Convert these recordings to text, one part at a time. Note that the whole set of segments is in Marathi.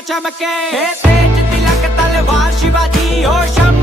चमके। तेज तिलक तलवार शिवाजी और शम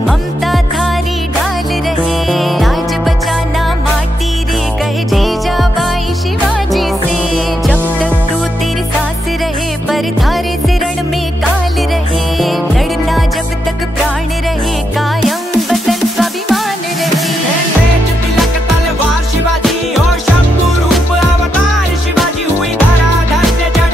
mommy.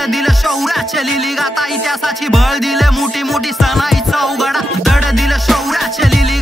धड दिल शौर्याचे लिली गाता इतिहासाची भळ दिले. मोठी मोठी सणाईचा उघडा धड दिलं शौर्याचे लिली